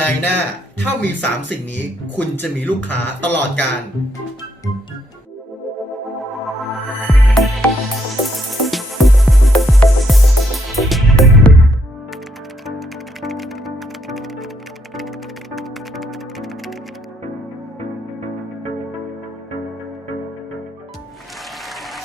นายหน้า ถ้ามี 3 สิ่งนี้ คุณจะมีลูกค้าตลอดการ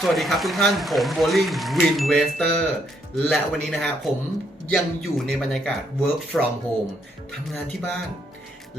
สวัสดีครับทุกท่าน ผมโบลิ่งวินเวสเตอร์ และวันนี้นะฮะผม ยังอยู่ในบรรยากาศ work from home ทำงานที่บ้าน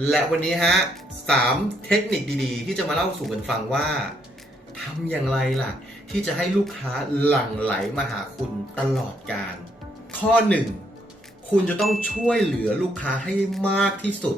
และวันนี้ฮะสามเทคนิคดีๆ ที่จะมาเล่าสู่กันฟังว่าทำอย่างไรล่ะ ที่จะให้ลูกค้าหลั่งไหลมาหาคุณตลอดการ ข้อ 1 คุณจะต้องช่วยเหลือลูกค้าให้มากที่สุด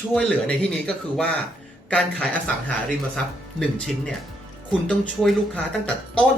ช่วยเหลือในที่นี้ก็คือว่า การขายอสังหาริมทรัพย์ 1 ชิ้นเนี่ย คุณต้องช่วยลูกค้าตั้งแต่ต้น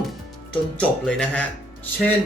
จนจบเลยนะฮะ เช่น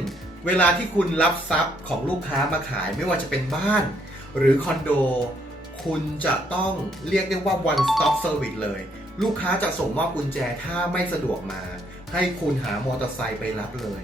เวลาที่คุณรับทรัพย์ของลูกค้ามาขายไม่ว่าจะเป็นบ้าน หรือคอนโด คุณจะต้องเรียกได้ว่า one stop service เลย ลูกค้าจะส่งมอบกุญแจถ้าไม่สะดวกมา ให้คุณหามอเตอร์ไซค์ไปรับเลย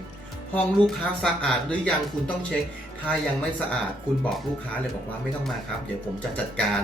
ห้องลูกค้าสะอาดหรือยังคุณต้องเช็ค ถ้ายังไม่สะอาดคุณบอกลูกค้าเลยบอกว่าไม่ต้องมาครับ เดี๋ยวผมจะจัดการ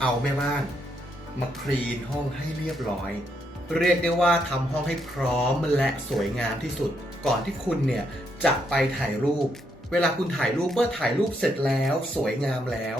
เอาแม่บ้าน มาคลีนห้องให้เรียบร้อย เรียกได้ว่าทำห้องให้พร้อมและสวยงามที่สุด ก่อนที่คุณเนี่ยจะไปถ่ายรูป เวลาคุณถ่ายรูปเมื่อถ่ายรูปเสร็จแล้ว สวยงามแล้ว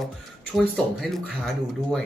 ช่วยส่งให้ลูกค้าดูด้วย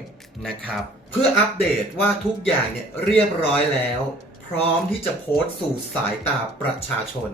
นะครับ เพื่ออัปเดตว่าทุกอย่างเนี่ยเรียบร้อยแล้ว พร้อมที่จะโพสต์สู่สายตาประชาชน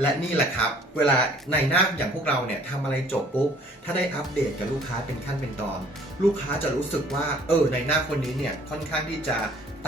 และนี่แหละครับ เวลาในหน้าอย่างพวกเราเนี่ยทำอะไรจบปุ๊บ ถ้าได้อัปเดตกับลูกค้าเป็นขั้นเป็นตอน ลูกค้าจะรู้สึกว่า เออ ในหน้าคนนี้เนี่ยค่อนข้างที่จะ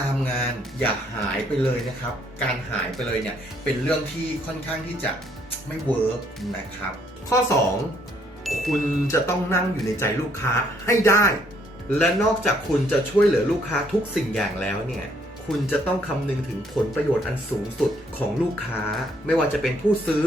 ตามงานอย่าหายไปเลยนะครับ การหายไปเลยเนี่ยเป็นเรื่องที่ค่อนข้างที่จะไม่เวิร์กนะครับ ข้อ 2 คุณจะต้องนั่งอยู่ในใจลูกค้าให้ได้ และนอกจากคุณจะช่วยเหลือลูกค้าทุกสิ่งอย่างแล้วเนี่ย คุณจะต้องคำนึงถึงผลประโยชน์อันสูงสุดของลูกค้า ไม่ว่าจะเป็นผู้ซื้อ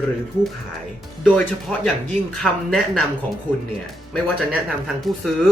หรือผู้ขาย โดยเฉพาะอย่างยิ่งคำแนะนำของคุณเนี่ย ไม่ว่าจะแนะนำทางผู้ซื้อ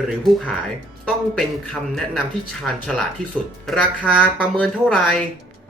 หรือผู้ขาย ต้องเป็นคำแนะนำที่ชาญฉลาดที่สุด ราคาประเมินเท่าไหร่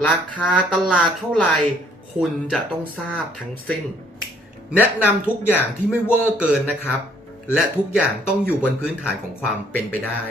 ราคาตลาดเท่าไหร่ คุณจะต้องทราบทั้งสิ้น แนะนำทุกอย่างที่ไม่เวอร์เกินนะครับ และทุกอย่างต้องอยู่บนพื้นฐานของความเป็นไปได้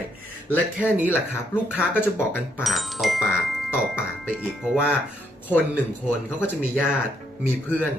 และแค่นี้แหละครับ ลูกค้าก็จะบอกกันปากต่อปากต่อปากไปอีก เพราะว่าคนหนึ่งคนเขาก็จะมีญาติมีเพื่อน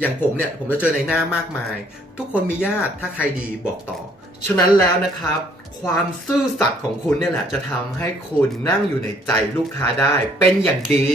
อย่างผมเนี่ยผมจะเจอในหน้ามากมาย ทุกคนมีญาติถ้าใครดีบอกต่อ ฉะนั้นแล้วนะครับความซื่อสัตย์ของคุณเนี่ยแหละจะทำให้คุณนั่งอยู่ในใจลูกค้าได้เป็นอย่างดี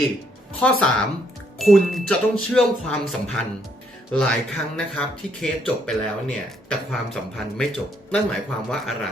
ข้อ 3 คุณจะต้องเชื่อมความสัมพันธ์ หลายครั้งนะครับที่เคสจบไปแล้วเนี่ยแต่ความสัมพันธ์ไม่จบ นั่นหมายความว่าอะไร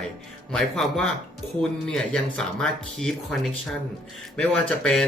หมายความว่าคุณเนี่ยยังสามารถ keep connection ไม่ว่าจะเป็น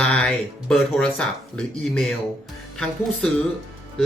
Line เบอร์โทรศัพท์ หรืออีเมล ทั้งผู้ซื้อ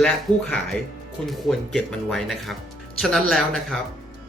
และผู้ขายคุณควรเก็บมันไว้นะครับ ฉะนั้นแล้วนะครับ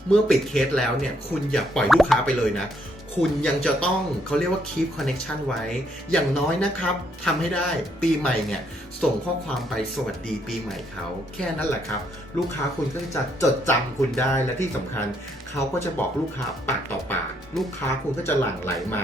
เมื่อปิดเคสแล้วเนี่ยคุณอย่าปล่อยลูกค้าไปเลยนะ คุณยังจะต้องเขาเรียกว่า keep connection ไว้ อย่างน้อยนะครับทำให้ได้ปีใหม่เนี่ยส่งข้อความไปสวัสดีปีใหม่เขา แค่นั้นแหละครับ ลูกค้าคุณก็จะจดจำคุณได้และที่สำคัญ เขาก็จะบอกลูกค้าปากต่อปาก ลูกค้าคุณก็จะหลั่งไหลมา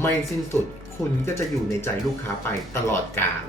ไม่สิ้นสุด คุณก็จะอยู่ในใจลูกค้าไปตลอดกาล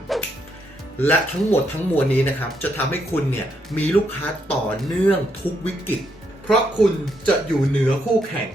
และทั้งหมดทั้งมวลนี้นะครับ จะทำให้คุณเนี่ยมีลูกค้าต่อเนื่องทุกวิกฤต เพราะคุณจะอยู่เหนือคู่แข่ง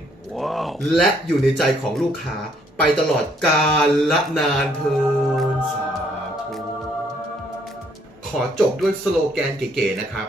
และอยู่ในใจของลูกค้าไปตลอดกาลละนานเทินสาธุขอจบด้วยสโลแกนเก๋ๆนะครับ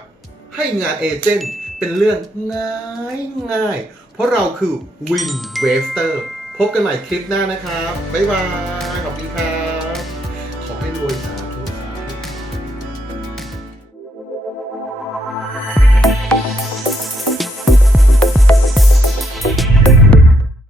ให้งานเอเจนต์เป็นเรื่องง่ายง่ายๆเพราะเราคือวินเวสเตอร์พบกันใหม่คลิปหน้านะครับ บ๊ายบาย ขอบคุณครับ